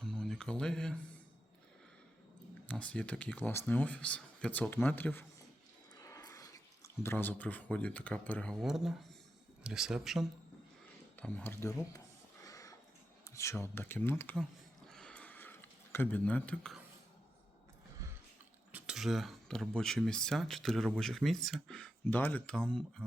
Шановні колеги, у нас є такий класний офіс 500 метрів. Одразу при вході така переговорна, ресепшн, там гардероб. Ще одна кімнатка, кабінетик. Тут вже робочі місця, 4 робочих місця. Далі там е,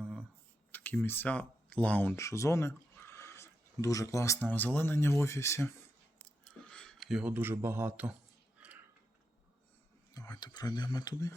такі місця, лаунж зони. Дуже класне озеленення в офісі. Його дуже багато. Давайте пройдемо туди.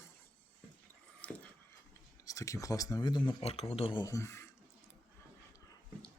З таким класним видом на паркову дорогу.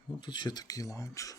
Ну, тут ще такий лаунж.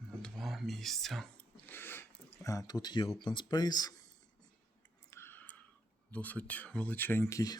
На два місця. А, тут є open space. Досить величенький.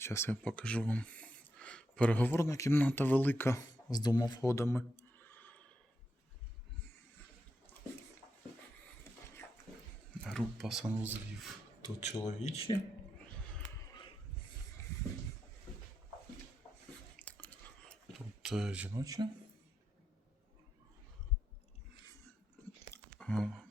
Зараз я покажу вам. Переговорна кімната велика з двома входами. Група санузлів тут чоловічі. Тут е, жіночі.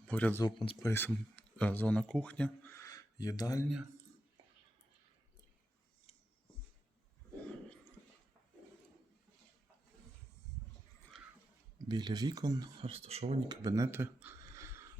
Поряд з open space е, зона кухня, їдальня. Біля вікон розташовані кабінети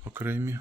окремі.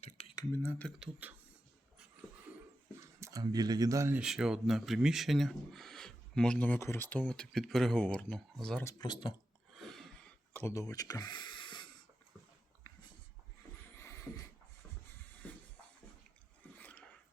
Такий кабінетик тут. А біля їдальні ще одне приміщення. Можна використовувати під переговорну. А зараз просто кладовочка.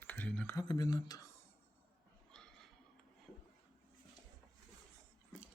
Керівника кабінет.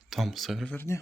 Там серверні.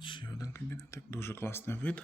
Ще один кабінетик, дуже класний вид.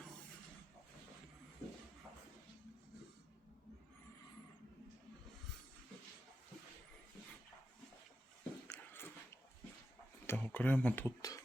Та окремо тут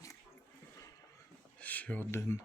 ще один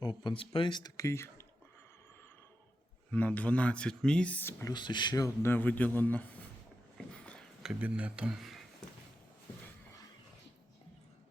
open space такий. На 12 місць, плюс ще одне виділено кабінетом.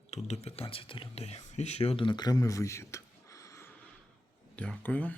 Тут до 15 людей. І ще один окремий вихід. Дякую.